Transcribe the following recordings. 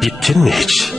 Gittin mi hiç?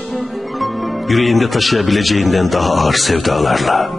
Yüreğinde taşıyabileceğinden daha ağır sevdalarla,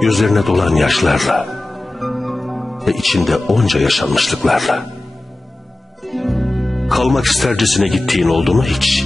gözlerine dolan yaşlarla ve içinde onca yaşanmışlıklarla. Kalmak istercesine gittiğin oldu mu hiç?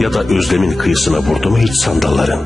Ya da özlemin kıyısına vurdu mu hiç sandalların?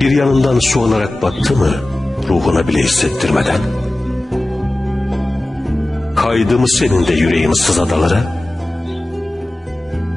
Bir yanından su alarak battı mı ruhuna bile hissettirmeden? Kaydı mı senin de yüreğin sızadalara?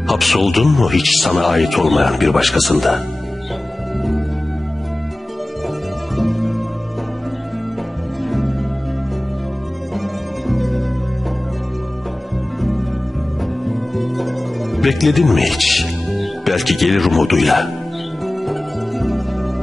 Hapsoldun mu hiç sana ait olmayan bir başkasında? Bekledin mi hiç? Belki gelir umuduyla.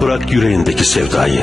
Bırak yüreğindeki sevdayı,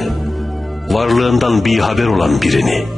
varlığından bir haber olan birini.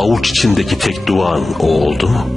Avuç içindeki tek duan o oldu mu?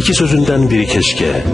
İki sözünden biri keşke,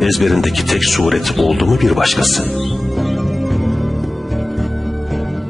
ezberindeki tek suret oldu mu bir başkası?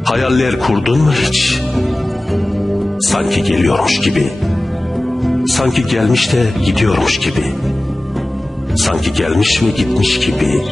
Hayaller kurdun mu hiç? Sanki geliyormuş gibi. Sanki gelmiş de gidiyormuş gibi. Sanki gelmiş ve gitmiş gibi.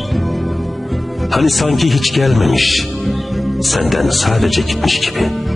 Hani sanki hiç gelmemiş. Senden sadece gitmiş gibi.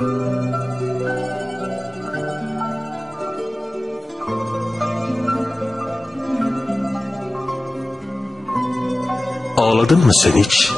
Ağladın mı sen hiç?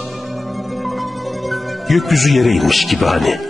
Gökyüzü yere inmiş gibi hani.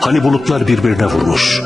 Hani bulutlar birbirine vurmuş.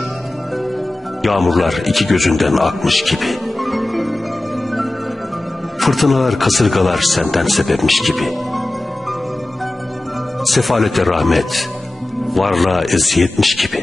Yağmurlar iki gözünden akmış gibi. Fırtınalar kasırgalar senden sebepmiş gibi. Sefalete rahmet, varlığa eziyetmiş gibi.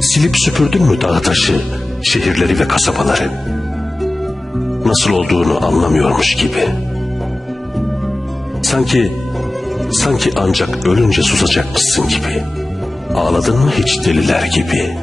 Silip süpürdün mü dağ taşı, şehirleri ve kasabaları? nasıl olduğunu anlamıyormuş gibi. Sanki, sanki ancak ölünce susacakmışsın gibi. Ağladın mı hiç deliler gibi?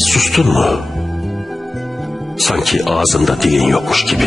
Sustun mu? Sanki ağzında dilin yokmuş gibi.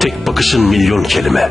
Tek bakışın milyon kelime.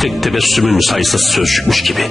Tek tebessümün sayısız sözcükmüş gibi.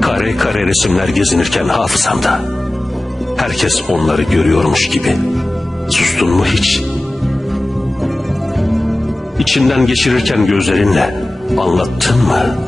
Kare kare resimler gezinirken hafızamda. Herkes onları görüyormuş gibi. Sustun mu hiç? İçinden geçirirken gözlerinle anlattın mı?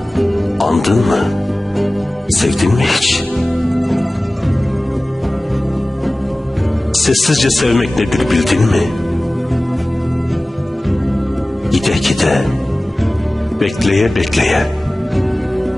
Andın mı? Sevdin mi hiç?'' Sessizce sevmek nedir bildin mi? Gide gide, bekleye bekleye,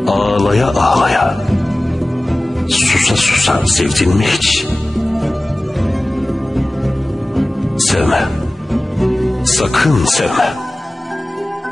ağlaya ağlaya, susa susa sevdin mi hiç? Sevme, sakın sevme.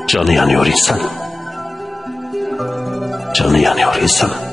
Canı yanıyor insan. Canı yanıyor insanın.